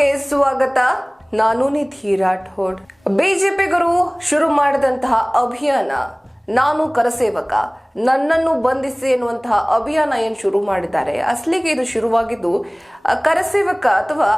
ನ್ಯೂಸ್ಗೆ ಸ್ವಾಗತ. ನಾನು ನಿಧಿ ರಾಠೋಡ್. ಬಿಜೆಪಿಗರು ಶುರು ಮಾಡಿದಂತಹ ಅಭಿಯಾನ ನಾನು ಕರಸೇವಕ, ನನ್ನನ್ನು ಬಂಧಿಸಿ ಎನ್ನುವಂತಹ ಅಭಿಯಾನ ಏನು ಶುರು ಮಾಡಿದ್ದಾರೆ? ಅಸಲಿಗೆ ಇದು ಶುರುವಾಗಿದ್ದು ಕರಸೇವಕ ಅಥವಾ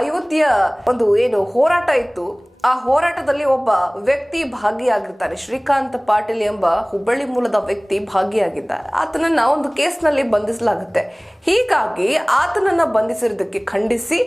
ಅಯೋಧ್ಯ ಒಂದು ಏನು ಹೋರಾಟ ಇತ್ತು. ಆ ಹೋರಾಟದಲ್ಲಿ ಒಬ್ಬ ವ್ಯಕ್ತಿ ಭಾಗಿಯಾಗಿರ್ತಾರೆ, ಶ್ರೀಕಾಂತ್ ಪಾಟೀಲ್ ಎಂಬ ಹುಬ್ಬಳ್ಳಿ ಮೂಲದ ವ್ಯಕ್ತಿ ಭಾಗಿಯಾಗಿದ್ದಾರೆ. ಆತನನ್ನ ಒಂದು ಕೇಸ್ನಲ್ಲಿ ಬಂಧಿಸಲಾಗುತ್ತೆ. ಹೀಗಾಗಿ ಆತನನ್ನ ಬಂಧಿಸಿರೋದಕ್ಕೆ ಖಂಡಿಸಿ,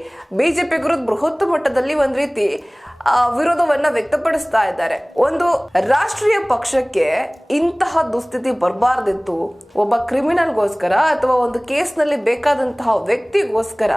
ಬಿಜೆಪಿ ವಿರುದ್ಧ ಬೃಹತ್ ಮಟ್ಟದಲ್ಲಿ ಒಂದು ರೀತಿ ವಿರೋಧವನ್ನ ವ್ಯಕ್ತಪಡಿಸ್ತಾ ಇದ್ದಾರೆ. ಒಂದು ರಾಷ್ಟ್ರೀಯ ಪಕ್ಷಕ್ಕೆ ಇಂತಹ ದುಸ್ಥಿತಿ ಬರಬಾರ್ದಿತ್ತು, ಒಬ್ಬ ಕ್ರಿಮಿನಲ್ಗೋಸ್ಕರ ಅಥವಾ ಒಂದು ಕೇಸ್ನಲ್ಲಿ ಬೇಕಾದಂತಹ ವ್ಯಕ್ತಿಗೋಸ್ಕರ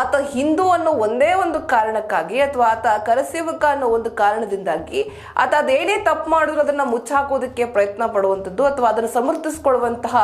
ಆತ ಹಿಂದೂ ಅನ್ನೋ ಒಂದೇ ಒಂದು ಕಾರಣಕ್ಕಾಗಿ ಅಥವಾ ಆತ ಕರಸೇವಕ ಅನ್ನೋ ಒಂದು ಕಾರಣದಿಂದಾಗಿ ಆತ ಅದೇನೇ ತಪ್ಪು ಮಾಡಿದ್ರು ಅದನ್ನ ಮುಚ್ಚಾಕೋದಕ್ಕೆ ಪ್ರಯತ್ನ ಪಡುವಂಥದ್ದು ಅಥವಾ ಅದನ್ನು ಸಮರ್ಥಿಸ್ಕೊಳ್ಳುವಂತಹ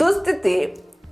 ದುಸ್ಥಿತಿ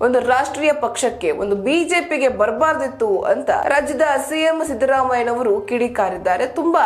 ಒಂದು ರಾಷ್ಟ್ರೀಯ ಪಕ್ಷಕ್ಕೆ ಒಂದು ಬಿಜೆಪಿಗೆ ಬರಬಾರ್ದಿತ್ತು ಅಂತ ರಾಜ್ಯದ ಸಿಎಂ ಸಿದ್ದರಾಮಯ್ಯನವರು ಕಿಡಿಕಾರಿದ್ದಾರೆ. ತುಂಬಾ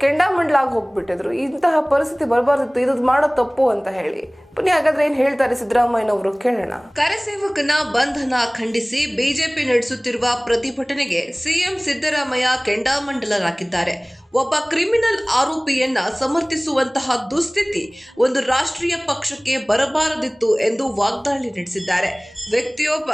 ಕೆಂಡಾಮಂಡ್ಲಾಗಿ ಹೋಗ್ಬಿಟ್ಟಿದ್ರು. ಇಂತಹ ಪರಿಸ್ಥಿತಿ ಬರಬಾರ್ದಿತ್ತು. ಇದು ಮಾಡೋ ತಪ್ಪು ಅಂತ ಹೇಳಿ. ಬನ್ನಿ ಹಾಗಾದ್ರೆ ಏನ್ ಹೇಳ್ತಾರೆ ಸಿದ್ದರಾಮಯ್ಯನವರು? ಕೇಳೋಣ. ಕರಸೇವಕನ ಬಂಧನ ಖಂಡಿಸಿ ಬಿಜೆಪಿ ನಡೆಸುತ್ತಿರುವ ಪ್ರತಿಭಟನೆಗೆ ಸಿಎಂ ಸಿದ್ದರಾಮಯ್ಯ ಕೆಂಡಾಮಂಡಲರಾಗಿದ್ದಾರೆ. ಒಬ್ಬ ಕ್ರಿಮಿನಲ್ ಆರೋಪಿಯನ್ನ ಸಮರ್ಥಿಸುವಂತಹ ದುಸ್ಥಿತಿ ಒಂದು ರಾಷ್ಟ್ರೀಯ ಪಕ್ಷಕ್ಕೆ ಬರಬಾರದಿತ್ತು ಎಂದು ವಾಗ್ದಾಳಿ ನಡೆಸಿದ್ದಾರೆ. ವ್ಯಕ್ತಿಯೊಬ್ಬ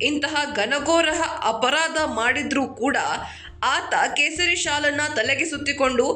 ಇಂತಹ ಘನಘೋರ ಅಪರಾಧ ಮಾಡಿದ್ರೂ ಕೂಡ ಆತ ಕೇಸರಿ ಶಾಲನ್ನ ತಲೆಗೆ ಸುತ್ತಿಕೊಂಡು,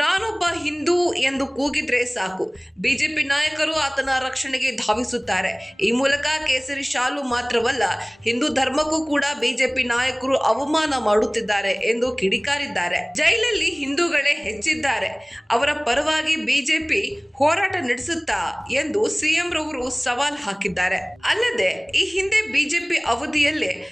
ನಾನೊಬ್ಬ ಹಿಂದೂ ಎಂದು ಕೂಗಿದ್ರೆ ಸಾಕು. ಬಿಜೆಪಿ ನಾಯಕರು ಆತನ ರಕ್ಷಣೆಗೆ ಧಾವಿಸುತ್ತಾರೆ. ಈ ಮೂಲಕ ಕೇಸರಿ ಶಾಲು ಮಾತ್ರವಲ್ಲ, ಹಿಂದೂ ಧರ್ಮಕ್ಕೂ ಕೂಡ ಬಿಜೆಪಿ ನಾಯಕರು ಅವಮಾನ ಮಾಡುತ್ತಿದ್ದಾರೆ ಎಂದು ಕಿಡಿಕಾರಿದ್ದಾರೆ. ಜೈಲಲ್ಲಿ ಹಿಂದೂಗಳೇ ಹೆಚ್ಚಿದ್ದಾರೆ. ಅವರ ಪರವಾಗಿ ಬಿಜೆಪಿ ಹೋರಾಟ ನಡೆಸುತ್ತಾ ಎಂದು ಸಿಎಂ ರವರು ಸವಾಲ್ ಹಾಕಿದ್ದಾರೆ. ಅಲ್ಲದೆ, ಈ ಹಿಂದೆ ಬಿಜೆಪಿ ಅವಧಿಯಲ್ಲೇ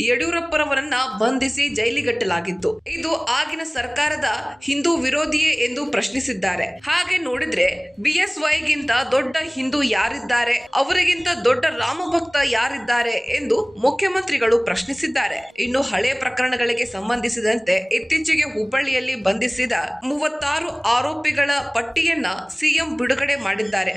ಯಡಿಯೂರಪ್ಪರವರನ್ನ ಬಂಧಿಸಿ ಜೈಲಿಗಟ್ಟಲಾಗಿತ್ತು. ಇದು ಆಗಿನ ಸರ್ಕಾರದ ಹಿಂದೂ ವಿರೋಧಿಯೇ ಎಂದು ಪ್ರಶ್ನಿಸಿದ್ದಾರೆ. ಹಾಗೆ ನೋಡಿದ್ರೆ ಬಿಎಸ್ವೈಗಿಂತ ದೊಡ್ಡ ಹಿಂದೂ ಯಾರಿದ್ದಾರೆ? ಅವರಿಗಿಂತ ದೊಡ್ಡ ರಾಮಭಕ್ತ ಯಾರಿದ್ದಾರೆ ಎಂದು ಮುಖ್ಯಮಂತ್ರಿಗಳು ಪ್ರಶ್ನಿಸಿದ್ದಾರೆ. ಇನ್ನು ಹಳೆ ಪ್ರಕರಣಗಳಿಗೆ ಸಂಬಂಧಿಸಿದಂತೆ ಇತ್ತೀಚೆಗೆ ಹುಬ್ಬಳ್ಳಿಯಲ್ಲಿ ಬಂಧಿಸಿದ ಮೂವತ್ತಾರು ಆರೋಪಿಗಳ ಪಟ್ಟಿಯನ್ನ ಸಿಎಂ ಬಿಡುಗಡೆ ಮಾಡಿದ್ದಾರೆ.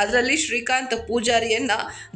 ಅದರಲ್ಲಿ ಶ್ರೀಕಾಂತ್ ಪೂಜಾರಿಯನ್ನ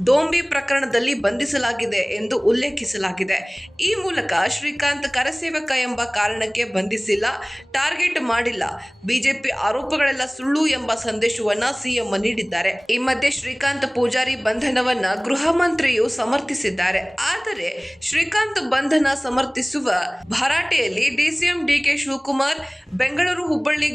ದೋಂಬಿ ಪ್ರಕರಣದಲ್ಲಿ ಬಂಧಿಸಲಾಗಿದೆ ಎಂದು ಉಲ್ಲೇಖಿಸಲಾಗಿದೆ. ಈ ಮೂಲಕ ಶ್ರೀಕಾಂತ್ ಕರಸೇವಕ ಎಂಬ ಕಾರಣಕ್ಕೆ ಬಂಧಿಸಿಲ್ಲ, ಟಾರ್ಗೆಟ್ ಮಾಡಿಲ್ಲ. ಬಿಜೆಪಿ ಆರೋಪಗಳೆಲ್ಲ ಸುಳ್ಳು ಎಂಬ ಸಂದೇಶವನ್ನ ಸಿಎಂ ನೀಡಿದ್ದಾರೆ. ಈ ಮಧ್ಯೆ ಶ್ರೀಕಾಂತ್ ಪೂಜಾರಿ ಬಂಧನವನ್ನ ಗೃಹ ಮಂತ್ರಿಯು ಸಮರ್ಥಿಸಿದ್ದಾರೆ. ಆದರೆ ಶ್ರೀಕಾಂತ್ ಬಂಧನ ಸಮರ್ಥಿಸುವ ಭರಾಟೆಯಲ್ಲಿ ಡಿಸಿಎಂ ಡಿಕೆ ಶಿವಕುಮಾರ್, ಬೆಂಗಳೂರು ಹುಬ್ಬಳ್ಳಿ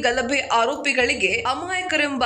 ಗಲಭೆ ಆರೋಪಿಗಳಿಗೆ ಅಮಾಯಕರೆಂಬ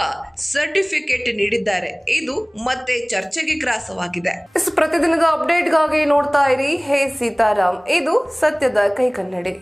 ಸರ್ಟಿಫಿಕೇಟ್ ನೀಡಿದ್ದಾರೆ. ಇದು ಮತ್ತೆ ಚರ್ಚೆಗೆ ಗ್ರಾಸವಾಗಿದೆ. ಪ್ರತಿದಿನದ ಅಪ್ಡೇಟ್ಗಾಗಿ ನೋಡ್ತಾ ಇರಿ. ಹೇ ಸೀತಾರಾಮ್. ಇದು ಸತ್ಯದ ಕೈ ಕನ್ನಡಿ